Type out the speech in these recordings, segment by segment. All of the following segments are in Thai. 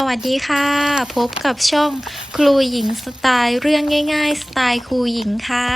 สวัสดีค่ะ พบกับช่องครูหญิงสไตล์เรื่องง่ายๆ สไตล์ครูหญิงค่ะ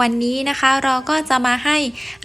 วันนี้นะคะเราก็จะมาให้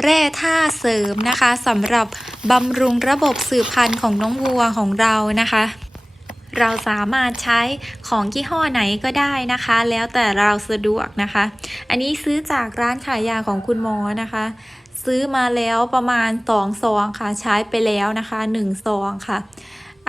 แร่ท่าเสริมนะคะสำหรับบำรุงระบบสืบพันธุ์ของน้องวัวของเรานะคะ เราสามารถใช้ของยี่ห้อไหนก็ได้นะคะ แล้วแต่เราสะดวกนะคะ อันนี้ซื้อจากร้านขายยาของคุณหมอนะคะ ซื้อมาแล้วประมาณ2ซองค่ะใช้ไปแล้วนะคะ1ซองค่ะ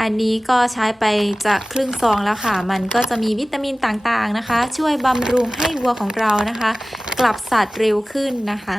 อันนี้ก็ใช้ไปจะครึ่งซองแล้วค่ะ มันก็จะมีวิตามินต่างๆนะคะ ช่วยบำรุงให้วัวของเรานะคะ กลับสัตว์เร็วขึ้นนะคะ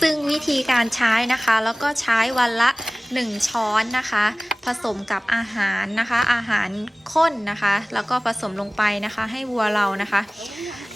ซึ่งวิธีการใช้นะคะ แล้วก็ใช้วันละ 1 ช้อนนะคะ ผสมกับอาหารนะคะ อาหารข้นนะคะ แล้วก็ผสมลงไปนะคะ ให้วัวเรานะคะ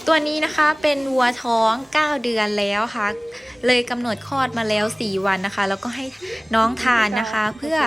ตัวนี้นะคะเป็นวัวท้อง 9 เดือนแล้วค่ะ เลยกำหนดคลอดมาแล้ว 4 วันนะคะ แล้วก็ให้น้องทานนะคะ เพื่อ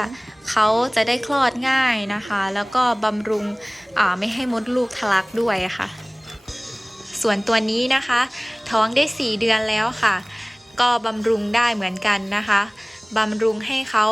เขาจะได้คลอดง่ายนะคะ แล้วก็บำรุงไม่ให้มดลูกทะลักด้วยค่ะ ส่วนตัวนี้นะคะ ท้องได้ 4 เดือนแล้วค่ะ ก็บำรุงได้เหมือนกันนะคะบำรุงให้เขา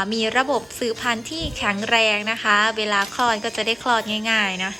ามีระบบสืบพันธุ์ที่แข็งแรงนะคะ เวลาคลอดก็จะได้คลอดง่ายๆนะ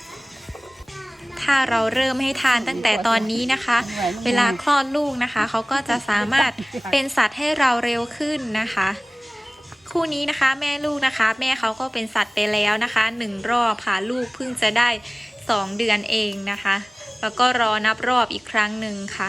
ถ้าเราเริ่มให้ทานตั้งแต่ตอนนี้นะคะ เวลาคลอดลูกนะคะ เขาก็จะสามารถเป็นสัตว์ให้เราเร็วขึ้นนะคะ คู่นี้นะคะแม่ลูกนะคะ แม่เขาก็เป็นสัตว์ไปแล้วนะคะหนึ่งรอบค่ะลูกเพิ่งจะได้สองเดือนเองนะคะ แล้วก็รอนับรอบอีกครั้งหนึ่งค่ะ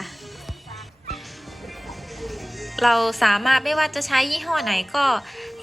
เราสามารถไม่ว่าจะใช้ยี่ห้อไหนก็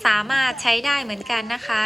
สามารถใช้ได้เหมือนกันนะคะ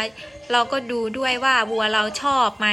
เราก็ดูด้วยว่าวัวเราชอบไหม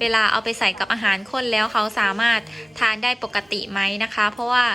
เวลาเอาไปใส่กับอาหารข้นแล้วเขาสามารถทานได้ปกติไหมนะคะ เพราะว่า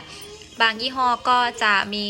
บางยี่ห้อก็จะมี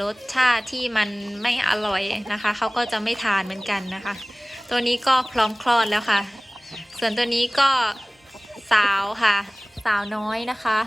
รสชาติที่มันไม่อร่อยนะคะ เขาก็จะไม่ทานเหมือนกันนะคะ ตัวนี้ก็พร้อมคลอดแล้วค่ะ ส่วนตัวนี้ก็สาวค่ะ สาวน้อยนะคะ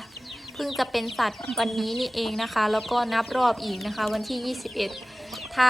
พิ่งจะเป็นสัตว์วันนี้นี่เองนะคะ แล้วก็นับรอบอีกนะคะ วันที่ 21 ถ้า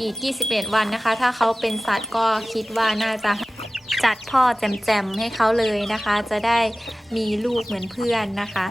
อีก 21 วันนะคะ ถ้าเขาเป็นสัตว์ก็คิดว่าน่าจะจัดพ่อแจมๆให้เขาเลยนะคะ จะได้มีลูกเหมือนเพื่อนนะคะ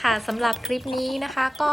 ค่ะสำหรับคลิปนี้นะคะ ก็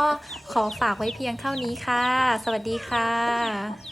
ขอฝากไว้เพียงเท่านี้ค่ะ สวัสดีค่ะ